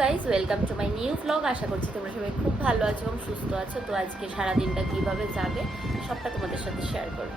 Guys welcome to my new blog আশা করছি তোমরা সবাই খুব ভালো আছো এবং সুস্থ আছো। তো আজকে সারা দিনটা কীভাবে যাবে, সবটা তোমাদের সাথে শেয়ার করব।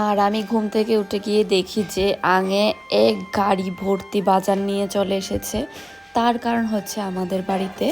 আর আমি ঘুম থেকে উঠে গিয়ে দেখি যে আঙে এক গাড়ি ভর্তি বাজার নিয়ে চলে এসেছে। তার কারণ হচ্ছে আমাদের বাড়িতে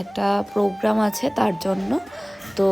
একটা প্রোগ্রাম আছে তার জন্য। তো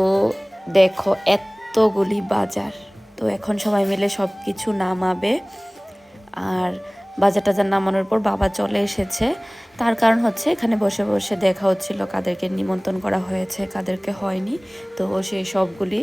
দেখো, এতগুলি বাজার। তো এখন সবাই মিলে সব কিছু নামাবে। আর বাজার টাজার নামানোর পর বাবা চলে এসেছে। তার কারণ হচ্ছে এখানে বসে বসে দেখা হচ্ছিল কাদেরকে নিমন্ত্রণ করা হয়েছে কাদেরকে হয়নি। তো সেই সবগুলি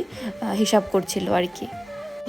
হিসাব করছিল আর কি।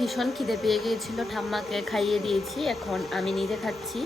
ভীষণ খিদে পেয়ে গিয়েছিল ঠাম্মাকে খাইয়ে দিয়েছি এখন আমি নিজে খাচ্ছি।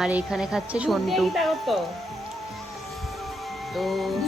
আর এখানে খাচ্ছে সন্টু। তো।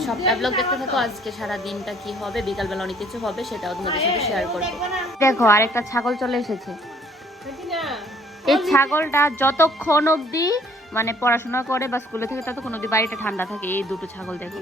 সবটা ব্লগ দেখতে থাকো আজকে সারা দিনটা কি হবে বিকালবেলা অনেক কিছু হবে সেটাও তোমাদের সাথে শেয়ার করব। দেখো আরেকটা ছাগল চলে এসেছে। এই ছাগলটা যতক্ষণ অবধি মানে পড়াশোনা করে বা স্কুলে থেকে ততক্ষণ অবধি বাড়িটা ঠান্ডা থাকে এই দুটো ছাগল দেখো।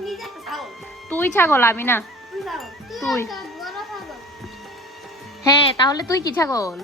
তুই ছাগল আমি না। তুই হ্যাঁ তাহলে তুই কি ছাগল?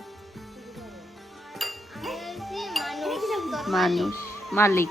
মানুষ মালিক।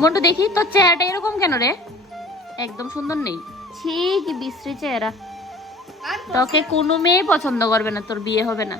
মন্টু দেখি তোর চেহারাটা এরকম কেন রে? একদম সুন্দর নেই। ছি কি বিশ্রী চেহারা। তোকে কোনো মেয়ে পছন্দ করবে না তোর বিয়ে হবে না।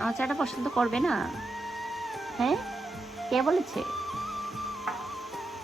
আমার পছন্দ করবে না। হ্যাঁ? কে বলেছে?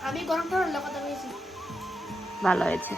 আমি গরম বলেছি। ভালো হয়েছে।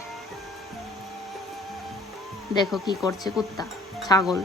দেখো কি করছে কুত্তা ছাগল।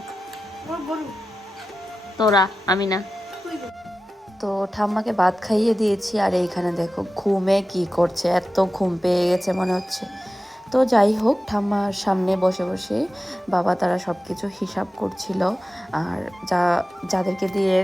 তোরা আমি না। তো ঠাম্মাকে ভাত খাইয়ে দিয়েছি আর এইখানে দেখো ঘুমে কি করছে এত ঘুম পেয়ে গেছে মনে হচ্ছে। তো যাই হোক ঠাম্মার সামনে বসে বসে বাবা তারা সব কিছু হিসাব করছিল। আর যা, যাদেরকে দিয়ে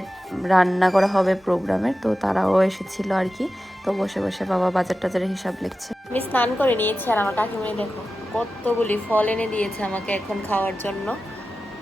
রান্না করা হবে প্রোগ্রামে, তো তারাও এসেছিল আর কি। তো বসে বসে বাবা বাজার টাজারের হিসাব লিখছে। আমি স্নান করে নিয়েছি আর আমার কাকিমণি দেখো, কতগুলি ফল এনে দিয়েছে আমাকে এখন খাওয়ার জন্য।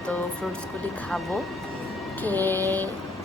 তো ফ্রুটসগুলি খাব খেয়ে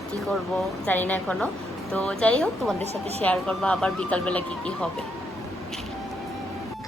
কি করব জানি না এখনও। তো যাই হোক, তোমাদের সাথে শেয়ার করব আবার বিকালবেলা কি কি হবে।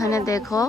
এখানে দেখো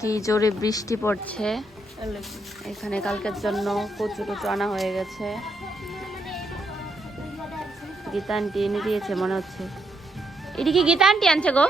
কি জোরে বৃষ্টি পড়ছে। এখানে কালকের জন্য কচু কচু আনা হয়ে গেছে। গীতা এনে দিয়েছে মনে হচ্ছে। এটি কি গীতা আন্টি আনছে গো?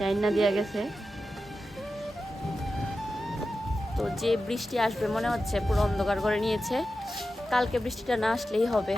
টাইনা দেওয়া গেছে। তো যে বৃষ্টি আসবে মনে হচ্ছে পুরো অন্ধকার করে নিয়েছে। কালকে বৃষ্টিটা না আসলেই হবে।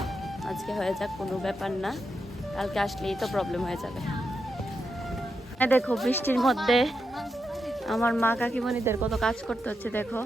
আজকে হয়ে যাক কোনো ব্যাপার না। কালকে আসলেই তো প্রবলেম হয়ে যাবে। দেখো, বৃষ্টির মধ্যে আমার মা কাকিমণিদের কত কাজ করতে হচ্ছে, দেখো।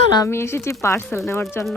আর আমি এসেছি পার্সেল নেওয়ার জন্য।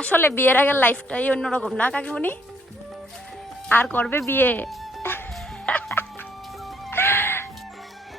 আসলে বিয়ের আগের লাইফটাই অন্যরকম না, কাকিমণি? আর করবে বিয়ে?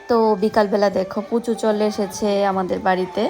তো বিকালবেলা দেখো, পুচু চলে এসেছে আমাদের বাড়িতে।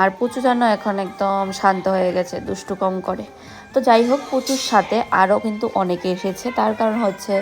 আর পুচু যেন এখন একদম শান্ত হয়ে গেছে, দুষ্টু কম করে। তো যাই হোক, পুচুর সাথে আরও কিন্তু অনেকে এসেছে। তার কারণ হচ্ছে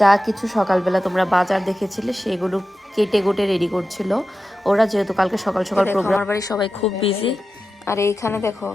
যা কিছু সকালবেলা তোমরা বাজার দেখেছিলে সেগুলো কেটে কুটে রেডি করছিল। ওরা যেহেতু কালকে সকাল সকাল প্রোগ্রাম আমার বাড়ির সবাই খুব বিজি আর এইখানে দেখো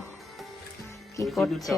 কি করছে?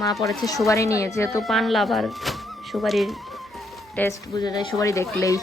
মা পড়েছে সুবারি নিয়ে যেহেতু পান লাভার সুবারির টেস্ট বুঝে যায় সুবারি দেখলেই।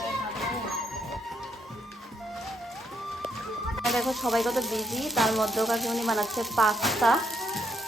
দেখো সবাই কত বিজি তার মধ্যেও কাছে উনি বানাচ্ছে পাস্তা।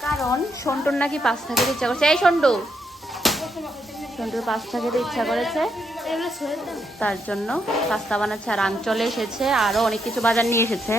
কারণ সন্টুর নাকি পাস্তা খেতে ইচ্ছা করছে। এই সন্টু। সন্টুর পাস্তা খেতে ইচ্ছা করেছে। তার জন্য পাস্তা বানাচ্ছে আর আং চলে এসেছে আরও অনেক কিছু বাজার নিয়ে এসেছে,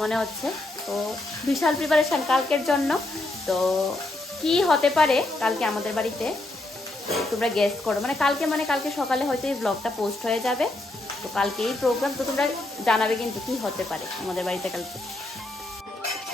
মনে হচ্ছে। তো বিশাল প্রিপারেশন কালকের জন্য। তো কি হতে পারে কালকে আমাদের বাড়িতে? তোমরা গেস্ট করো। মানে কালকে মানে কালকে সকালে হয়তো এই ব্লগটা পোস্ট হয়ে যাবে। তো কালকে এই প্রোগ্রাম তো তোমরা জানাবে কিন্তু কি হতে পারে আমাদের বাড়িতে কালকে।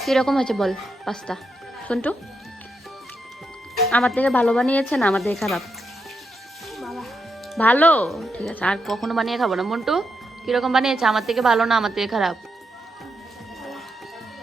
কীরকম হয়েছে বল পাস্তা? সন্টু আমার থেকে ভালো বানিয়েছে না? আমার থেকে খারাপ? ভালো? ঠিক আছে আর কখনো বানিয়ে খাব না। মন্টু কীরকম বানিয়েছে? আমার থেকে ভালো না আমার থেকে খারাপ?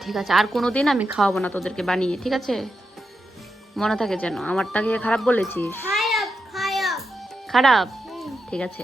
ঠিক আছে আর কোনো দিন আমি খাওয়াবো না তোদেরকে বানিয়ে ঠিক আছে? মনে থাকে যেন আমারটাকে খারাপ বলেছিস? খারাপ ঠিক আছে।